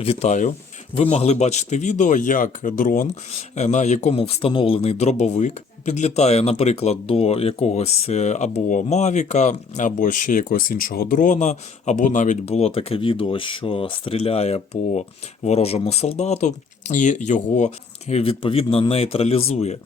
Вітаю! Ви могли бачити відео, як дрон, е, на якому встановлений дробовик, підлітає, наприклад, до якогось е, або Мавіка, або ще якогось іншого дрона, або навіть було таке відео, що стріляє по ворожому солдату і його е, відповідно нейтралізує.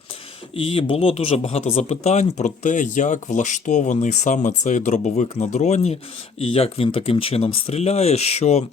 І було дуже багато запитань про те, як влаштований саме цей дробовик на дроні, і як він таким чином стріляє, що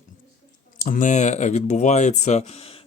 не відбувається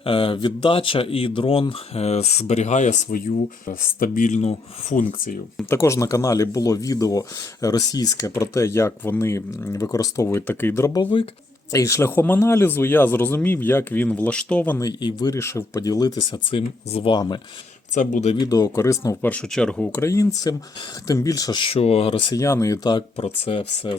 е, віддача, і дрон е, зберігає свою стабільну функцію. Також на каналі було відео російське про те, як вони використовують такий дробовик. І шляхом аналізу я зрозумів, як він влаштований, і вирішив поділитися цим з вами. Це буде відео корисно в першу чергу українцям, тим більше, що росіяни і так про це все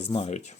знають.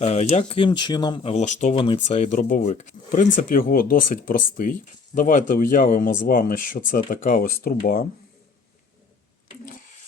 Е, Яким чином влаштований цей дробовик? Принцип його досить простий. Давайте уявимо з вами, що це така ось труба.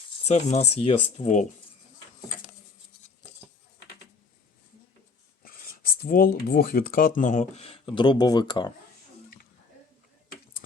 Це в нас є ствол. Ствол двохвідкатного дробовика.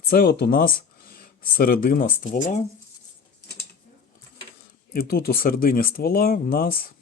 Це от у нас середина ствола. І тут у середині ствола в нас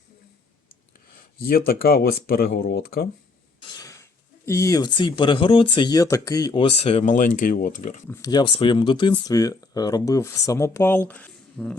є така ось перегородка. І в цій перегородці є такий ось маленький отвір. Я в своєму дитинстві е, робив самопал.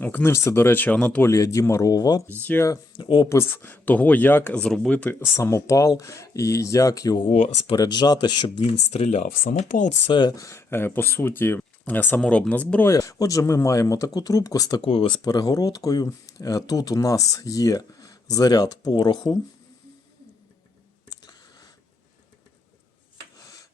У книжці, до речі, Анатолія Дімарова є опис того, як зробити самопал і як його споряджати, щоб він стріляв. Самопал це, е, по суті, е, саморобна зброя. Отже, ми маємо таку трубку з такою ось перегородкою. Е, Тут у нас є заряд пороху.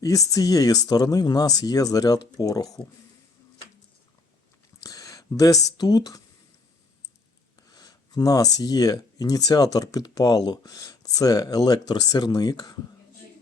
І з цієї сторони в нас є заряд пороху. Десь тут в нас є ініціатор підпалу, це електросірник.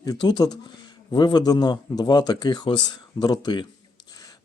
І тут от виведено два таких ось дроти.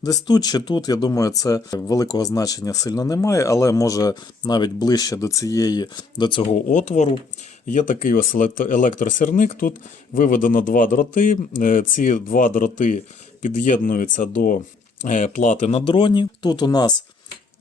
Десь тут чи тут, я думаю, це великого значення сильно немає, але може навіть ближче до, цієї, до цього отвору. Є такий ось електросірник. Тут виведено два дроти. Е, Ці два дроти під'єднуються до е, плати на дроні. Тут у нас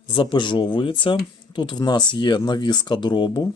запежовується. Тут в нас є навіска дробу.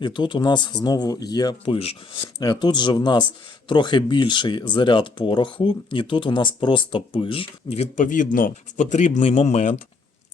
І тут у нас знову є пиж. Е, Тут же в нас трохи більший заряд пороху, і тут у нас просто пиж. Відповідно, в потрібний момент,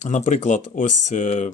наприклад, ось е,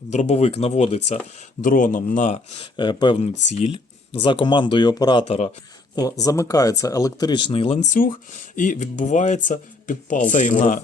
дробовик наводиться дроном на е, певну ціль. За командою оператора то замикається електричний ланцюг і відбувається підпал Цей на-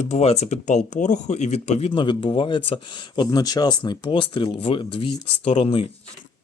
Відбувається підпал пороху, і відповідно відбувається одночасний постріл в дві сторони.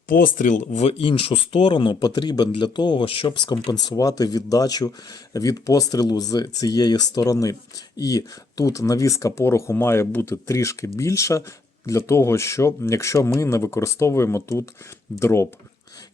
Постріл в іншу сторону потрібен для того, щоб скомпенсувати віддачу від пострілу з цієї сторони. І тут навіска пороху має бути трішки більша для того, щоб якщо ми не використовуємо тут дроб.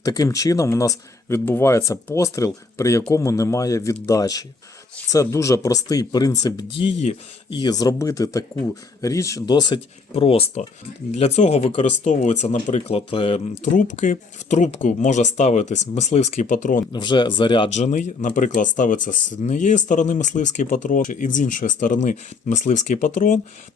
Таким чином, у нас відбувається постріл, при якому немає віддачі. Це дуже простий принцип дії, і зробити таку річ досить просто. Для цього використовуються, наприклад, е, трубки. В трубку може ставитись мисливський патрон вже заряджений. Наприклад, ставиться з однієї сторони мисливський патрон, і з іншої сторони мисливський патрон.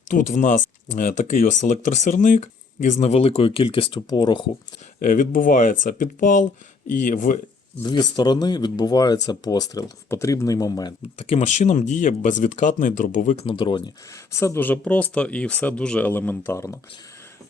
Тут в нас е, такий ось електросірник із невеликою кількістю пороху. Е, Відбувається підпал, і в дві сторони відбувається постріл в потрібний момент. Таким чином діє безвідкатний дробовик на дроні. Все дуже просто і все дуже елементарно.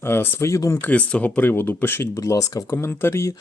Е, Свої думки з цього приводу пишіть, будь ласка, в коментарі.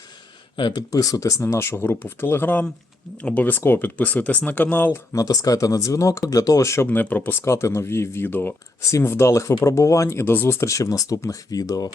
Е, Підписуйтесь на нашу групу в Telegram. Обов'язково підписуйтесь на канал, натискайте на дзвінок для того, щоб не пропускати нові відео. Всім вдалих випробувань і до зустрічі в наступних відео.